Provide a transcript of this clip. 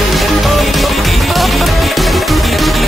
Oh,